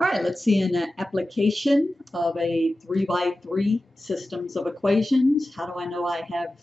All right, let's see an application of a three by three systems of equations. How do I know I have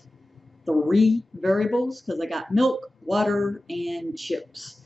three variables? Because I got milk, water, and chips.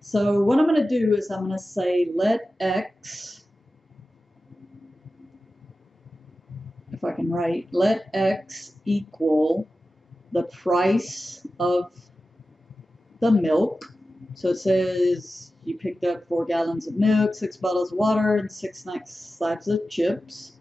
So what I'm going to do is I'm going to say let x, if I can write, let x equal the price of the milk. So it says you picked up four gallons of milk, six bottles of water, and six nice slabs of chips.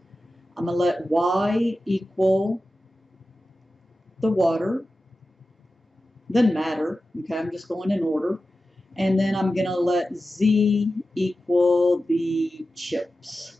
I'm going to let y equal the water. Doesn't matter. Okay, I'm just going in order. And then I'm going to let z equal the chips.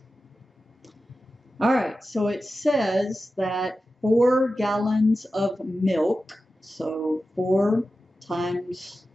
All right, so it says that four gallons of milk, so four times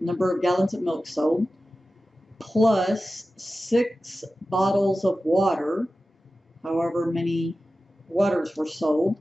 number of gallons of milk sold, plus six bottles of water, however many waters were sold,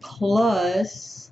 plus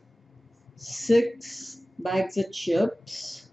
six bags of chips.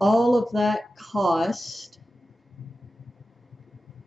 All of that cost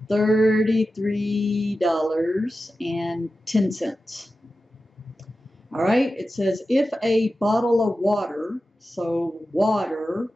$33.10. All right, it says if a bottle of water so water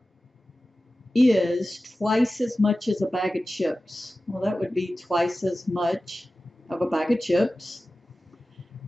is twice as much as a bag of chips. Well, that would be twice as much of a bag of chips.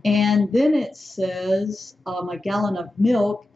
And then it says um, a gallon of milk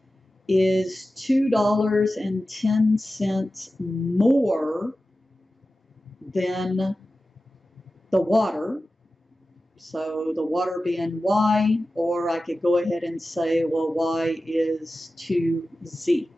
is $2.10 more than the water. So the water being y, or I could go ahead and say, well, y is 2z.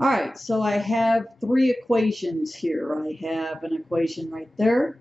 All right, so I have three equations here. I have an equation right there,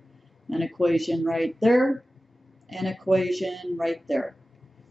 an equation right there, an equation right there.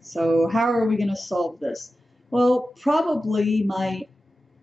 So how are we going to solve this? Well, probably my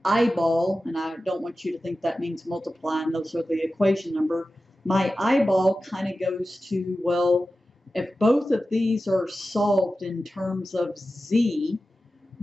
eyeball, and I don't want you to think that means multiplying, those are the equation number, my eyeball kind of goes to, well, if both of these are solved in terms of z,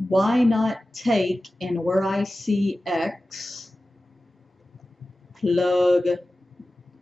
why not take, and where I see x, plug,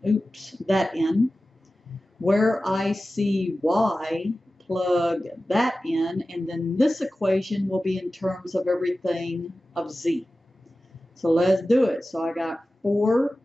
oops, that in. Where I see y, plug that in, and then this equation will be in terms of everything of z. So let's do it. So I got 4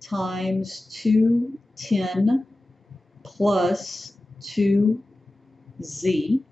times 210 plus 2z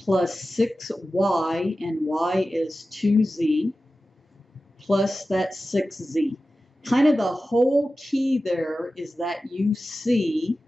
plus 6y, and y is 2z, plus that 6z. Kind of the whole key there is that you see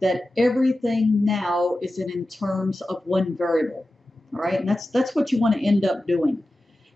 that everything now is in, in terms of one variable. All right, and that's, that's what you want to end up doing.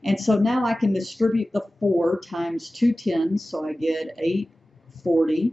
And so now I can distribute the 4 times 210, so I get 840.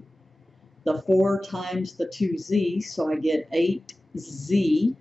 The 4 times the 2z, so I get 8z.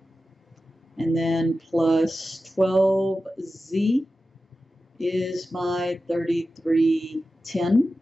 And then plus 12z is my 3310.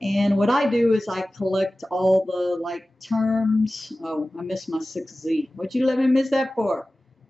And what I do is I collect all the like terms. Oh, I missed my 6z. What'd you let me miss that for?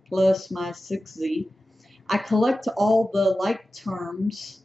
Plus my 6z. I collect all the like terms.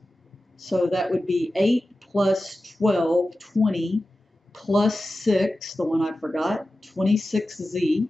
So that would be 8 plus 12, 20, plus 6, the one I forgot, 26z.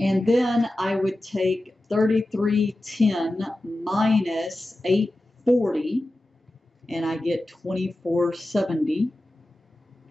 And then I would take 3310 minus 840, and I get 2470.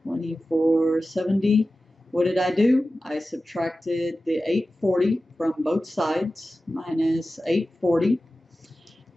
2470. What did I do? I subtracted the 840 from both sides, minus 840.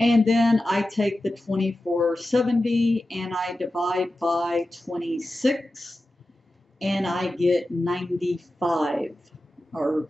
And then I take the 2470 and I divide by 26 and I get 95 or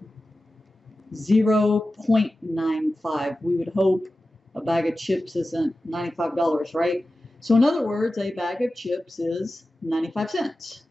0.95. We would hope a bag of chips isn't $95, right? So in other words, a bag of chips is 95 cents.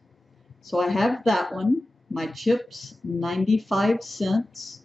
So I have that one. My chips, 95 cents.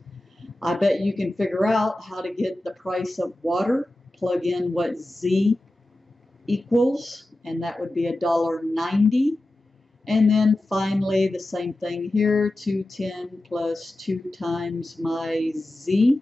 I bet you can figure out how to get the price of water. Plug in what Z equals, and that would be a dollar ninety. And then finally, the same thing here, 210 plus 2 times my z.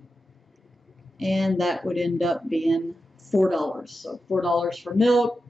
And that would end up being four dollars. So four dollars for milk,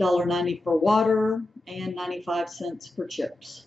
$1.90 for water, and 95 cents for chips.